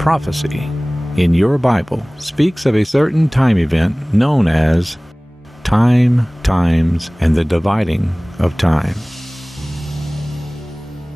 prophecy in your Bible speaks of a certain time event known as time, times, and the dividing of time.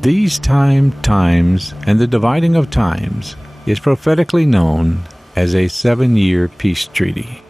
These time, times, and the dividing of times is prophetically known as a seven year peace treaty.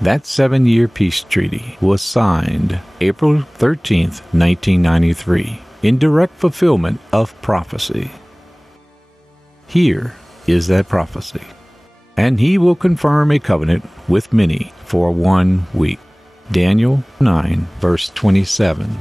That seven year peace treaty was signed April 13, 1993, in direct fulfillment of prophecy. Here is that prophecy. And he will confirm a covenant with many for one week. Daniel 9, verse 27.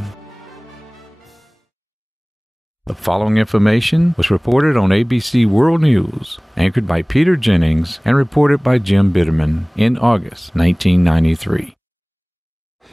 The following information was reported on ABC World News, anchored by Peter Jennings and reported by Jim Bittermann in August 1993.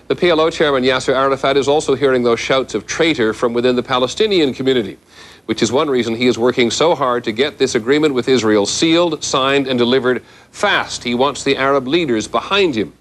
The PLO chairman Yasser Arafat is also hearing those shouts of traitor from within the Palestinian community, which is one reason he is working so hard to get this agreement with Israel sealed, signed, and delivered fast. He wants the Arab leaders behind him.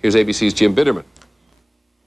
Here's ABC's Jim Bittermann.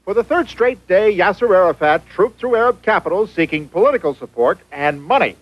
For the third straight day, Yasser Arafat trooped through Arab capitals seeking political support and money.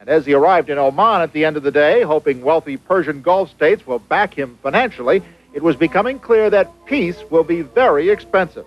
And as he arrived in Oman at the end of the day, hoping wealthy Persian Gulf states will back him financially, it was becoming clear that peace will be very expensive.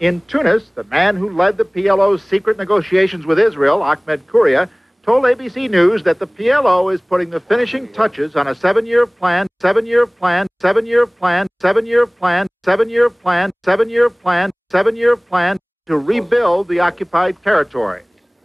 In Tunis, the man who led the PLO's secret negotiations with Israel, Ahmed Kuria, told ABC News that the PLO is putting the finishing touches on a seven year plan, seven year plan, seven year plan, seven year plan, seven year plan, seven year plan, seven year plan to rebuild the occupied territory.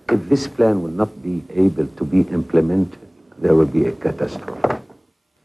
If this plan will not be able to be implemented, there will be a catastrophe.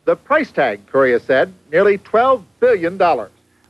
The price tag, Kuria said, nearly $12 billion,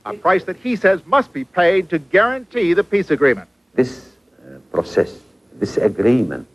a price that he says must be paid to guarantee the peace agreement. This uh, process, this agreement,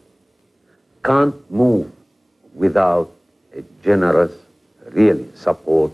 can't move without a generous, really, support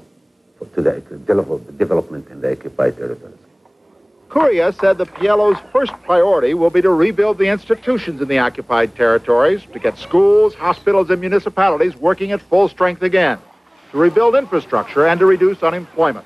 for, to the development in the occupied territories. Kuria said the PLO's first priority will be to rebuild the institutions in the occupied territories, to get schools, hospitals, and municipalities working at full strength again, to rebuild infrastructure, and to reduce unemployment.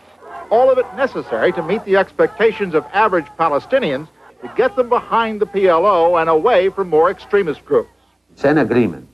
All of it necessary to meet the expectations of average Palestinians to get them behind the PLO and away from more extremist groups. It's an agreement.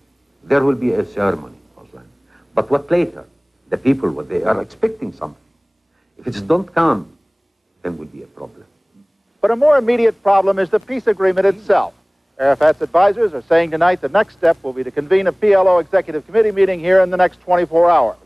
There will be a ceremony, but what later? The people, what they are expecting something. If it don't come, then will be a problem. But a more immediate problem is the peace agreement itself. Arafat's advisors are saying tonight the next step will be to convene a PLO executive committee meeting here in the next 24 hours,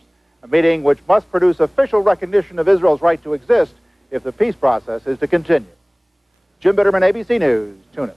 a meeting which must produce official recognition of Israel's right to exist if the peace process is to continue. Jim Bittermann, ABC News, Tunis.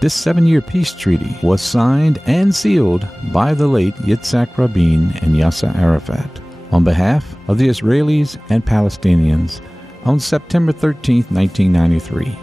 This seven year peace treaty was signed and sealed by the late Yitzhak Rabin and Yasser Arafat on behalf of the Israelis and Palestinians on September 13, 1993,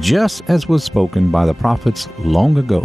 just as was spoken by the prophets long ago,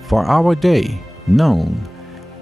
for our day known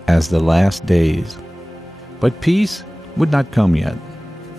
as the last days. But peace would not come yet.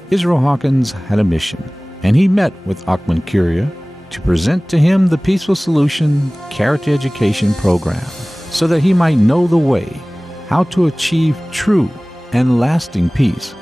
Israel Hawkins had a mission, and he met with Ahmed Kuria to present to him the Peaceful Solution Character Education Program so that he might know the way how to achieve true and lasting peace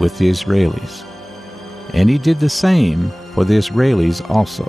with the Israelis. And he did the same for the Israelis also.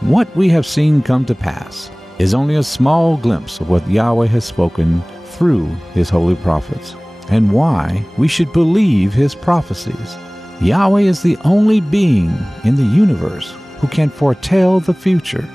What we have seen come to pass is only a small glimpse of what Yahweh has spoken through his holy prophets and why we should believe his prophecies. Yahweh is the only being in the universe who can foretell the future,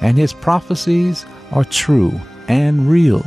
and his prophecies are true and real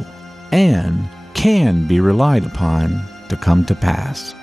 and can be relied upon to come to pass.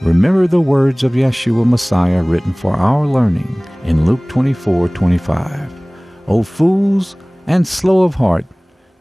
Remember the words of Yeshua Messiah written for our learning in Luke 24 25. O fools and slow of heart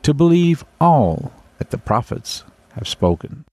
to believe all that the prophets have spoken.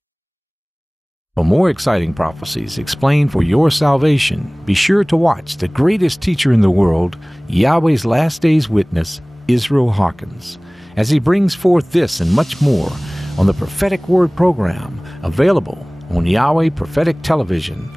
For more exciting prophecies explained for your salvation, be sure to watch the greatest teacher in the world, Yahweh's Last Days Witness, Israel Hawkins, as he brings forth this and much more on the Prophetic Word program, available on Yahweh Prophetic Television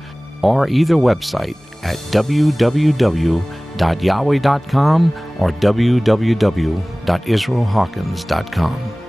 or either website at www.yahweh.com or www.israelhawkins.com.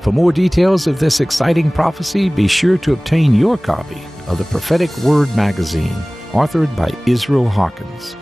For more details of this exciting prophecy, be sure to obtain your copy of the Prophetic Word magazine, authored by Israel Hawkins.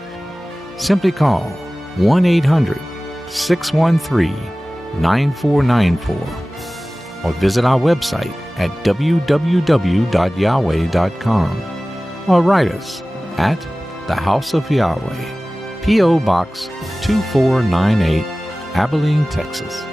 Simply call 1 800 613 9494 or visit our website at www.yahweh.com or write us at the House of Yahweh, P.O. Box 2498, Abilene, Texas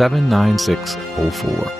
79604.